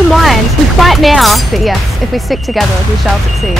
Never mind, we fight now. But yes, if we stick together, we shall succeed.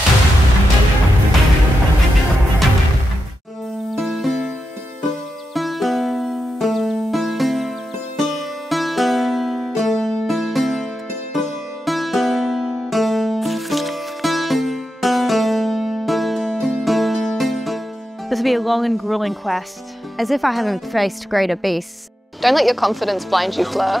This will be a long and grueling quest. As if I haven't faced greater beasts. Don't let your confidence blind you, Fleur.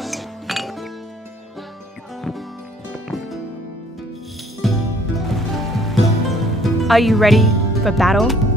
Are you ready for battle?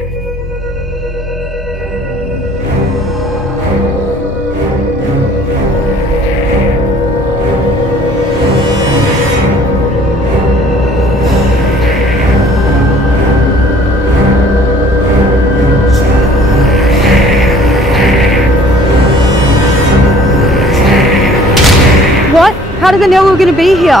How did they know we were going to be here?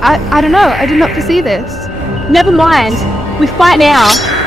I, I don't know, I did not foresee this. Never mind, we fight now.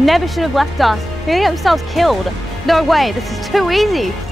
Never should have left us. They're gonna get themselves killed. No way, this is too easy.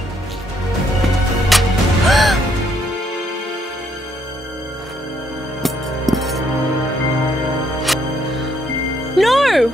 No!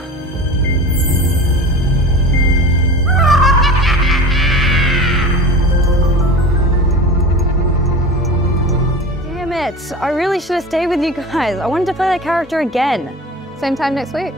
Damn it. I really should have stayed with you guys. I wanted to play that character again. Same time next week.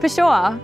For sure.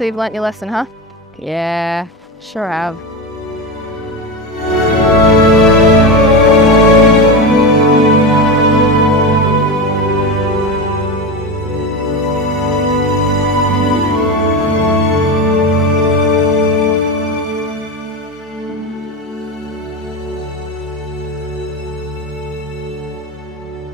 So you've learnt your lesson, huh? Yeah, sure have.